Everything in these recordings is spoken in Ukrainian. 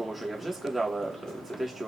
того, що я вже сказала, е, це те, що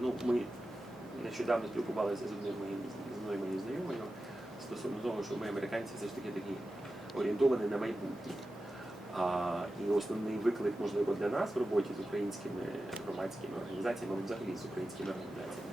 ну, ми нещодавно спілкувалися з одним моїм з одною моєю знайомою стосовно того, що ми американці все ж таки такі орієнтовані на майбутнє. А, і основний виклик, можливо, для нас в роботі з українськими громадськими організаціями, взагалі з українськими організаціями,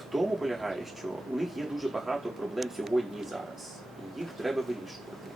в тому полягає, що у них є дуже багато проблем сьогодні і зараз. І їх треба вирішувати.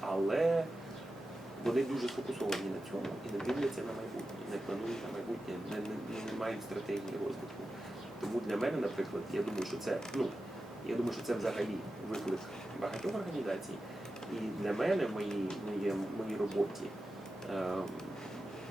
Але вони дуже сфокусовані на цьому і не дивляться на майбутнє, не планують на майбутнє, не, не, не мають стратегії розвитку. Тому для мене, наприклад, я думаю, що це ну я думаю, що це взагалі виклик багатьох організацій. І для мене в моїй, моїй, моїй роботі ем,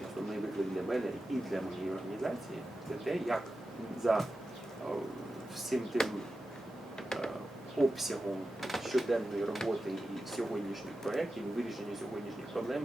основний виклик для мене і для моєї організації це те, як за е, всім тим е, обсягом щоденної роботи і сьогоднішніх проєктів, і вирішення сьогоднішніх проблем,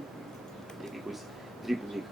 якихось дрібних,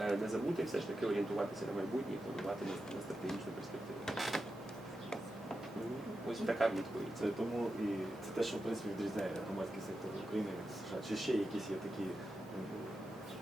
е, не забути все ж таки орієнтуватися на майбутнє і планувати на, на стратегічну перспективу. Ось така відповідь. Це тому і це те, що в принципі відрізняє громадський сектор України від США. Чи ще якісь є такі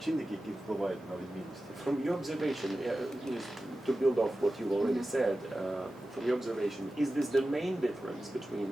чинники, які впливають на відмінності? From your observation, uh, is- to build off what you already said, uh, from your observation, is this the main difference between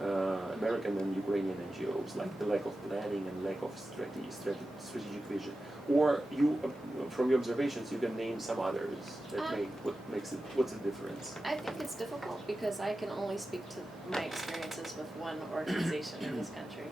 uh, American and Ukrainian NGOs, like the lack of planning and lack of strategy, strategic vision, or you, uh, from your observations, you can name some others that Um, make what makes it what's the difference? I think it's difficult because I can only speak to my experiences with one organization in this country.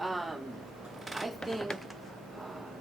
Um, I think um,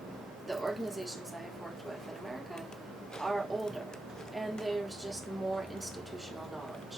the organizations I have worked with in America are older and there's just more institutional knowledge.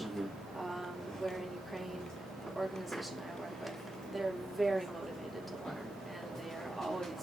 Um, where in Ukraine, the organization I work with, they're very motivated to learn and they are always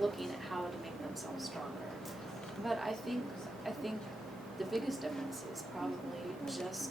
looking at how to make themselves stronger. But I think I think the biggest difference is probably just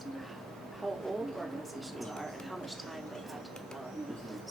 how old organizations are and how much time they've had to develop.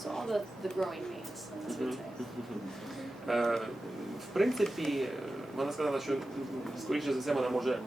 So all the, the growing pains, as we say. Е, В принципі, е, вона сказала, що м, скоріше за все вона може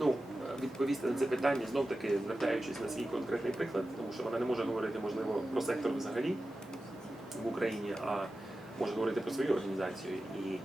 ну, відповісти на це питання, знов таки звертаючись на свій конкретний приклад, тому що вона не може говорити, можливо, про сектор взагалі в Україні, а може говорити про свою організацію. І,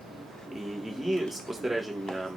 і її спостереження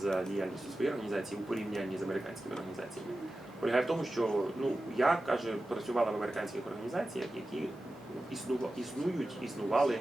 за діяльністю своєї організації у порівнянні з американськими організаціями полягає в тому, що ну я каже, працювала в американських організаціях, які існува, існують, існували,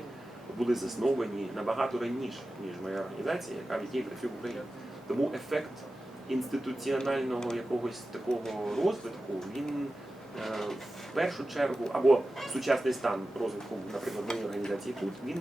були засновані набагато раніше, ніж моя організація, яка в якій працює в Україні. Тому ефект інституціонального якогось такого розвитку він е, в першу чергу, або сучасний стан розвитку, наприклад, моєї організації тут, він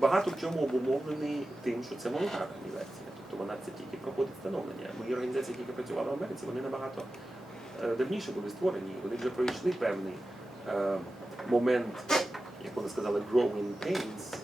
багато в чому обумовлений тим, що це молода організація. Тобто вона це тільки проходить становлення. Мої організації, які працювали в Америці, вони набагато е, давніше були створені, вони вже пройшли певний е, момент, як вона сказала, growing pains,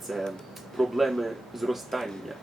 це проблеми зростання.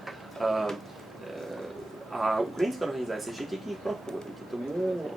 А українська організація ще тільки їх проходить. Тому,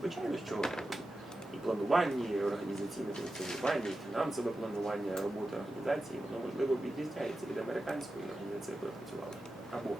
звичайно, що і планування, і організаційне функціонування, і фінансове планування роботи організації, воно можливо відрізняється від американської організації, якою я працювала, або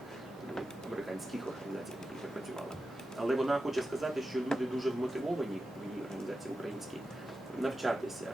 американських організацій, в яких я. Але вона хоче сказати, що люди дуже вмотивовані в її організації українській навчатися,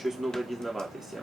щось нове дізнаватися.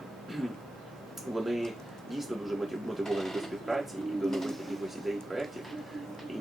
Вони дійсно дуже мотивовані до співпраці і до нових якихось ідей проєктів. І,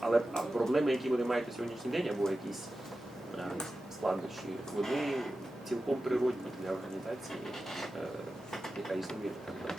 але а проблеми, які вони мають на сьогоднішній день, або якісь е, складнощі, вони цілком природні для організації, е, яка існує. так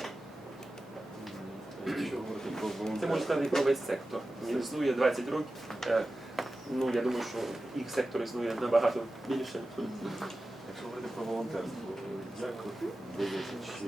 Це можна сказати про весь сектор. Він існує 20 років. Е, Ну, я думаю, що їх сектор існує набагато більше. якщо говорити про волонтерство, як здається, чи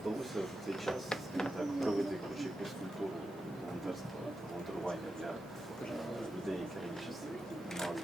вдалося в цей час, так, провести якусь культуру волонтерства, волонтерування для е, людей, які раніше мали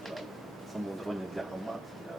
самоволонтерування для громад, для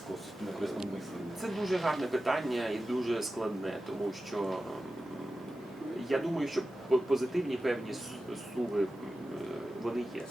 такого суспільно корисного мислення? Це дуже гарне питання і дуже складне, тому що я думаю, що по- позитивні певні суви вони є. Е,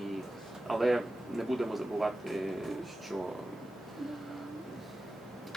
І, але не будемо забувати, що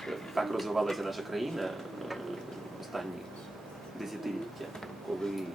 е, так розвивалася наша країна останні десятиліття, коли е,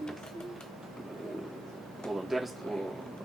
волонтерство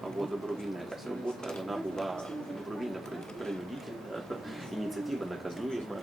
або добровільна якась робота, вона була добровільна принудительна, ініціатива наказуєма.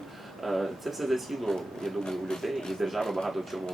Е, Це все засіло, я думаю, у людей, і держава багато в чому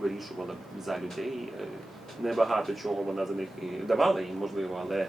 вирішувала за людей. Е, Небагато чого вона за них давала їм, можливо, але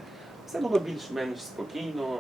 все було більш-менш спокійно,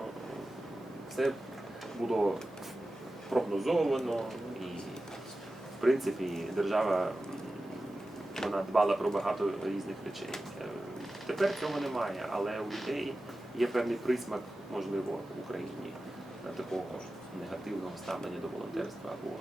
все було прогнозовано і, в принципі, держава вона дбала про багато різних речей. Е, Тепер цього немає, але у людей є певний присмак, можливо, в Україні е, такого негативного ставлення до волонтерства або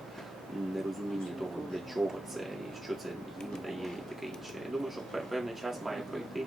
нерозуміння того, для чого це і що це їм дає, і таке інше. Я думаю, що певний час має пройти,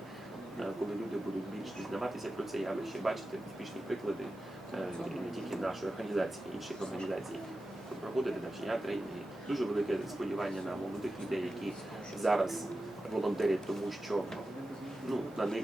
е, коли люди будуть більш дізнаватися про це явище, бачити успішні приклади не тільки нашої організації, інших організацій, проводити навчання, тренінги. Дуже велике сподівання на молодих людей, які зараз волонтерять, тому що ну, на них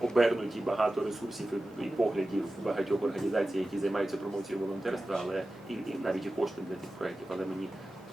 обернуті багато ресурсів і, і поглядів багатьох організацій, які займаються промоцією волонтерства, але і, і навіть і кошти для цих проєктів. Але мені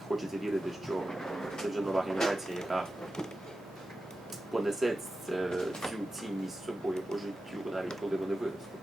хочеться вірити, що це вже нова генерація, яка понесе цю цінність з собою по життю, навіть коли вони виростуть.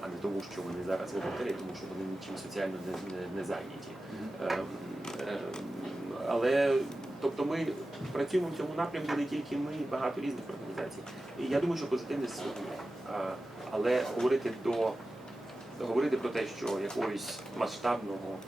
А не тому, що вони зараз волонтери, тому що вони нічим соціально не, не, не зайняті. Ем, ем, Але тобто ми працюємо в цьому напрямку не тільки ми, багато різних організацій. І я думаю, що позитивний сьогодні. Але говорити до говорити про те, що якогось масштабного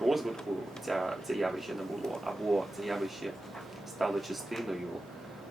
розвитку ця, це явище не було, або це явище стало частиною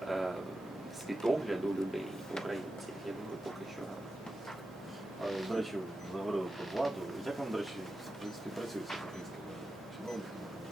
е, світогляду людей, українців. Я думаю, поки що. А, До речі, заговорили про владу. Як вам, до речі, співпрацюється з українською владою?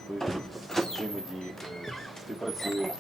Чи ви взаємодії співпрацюєте?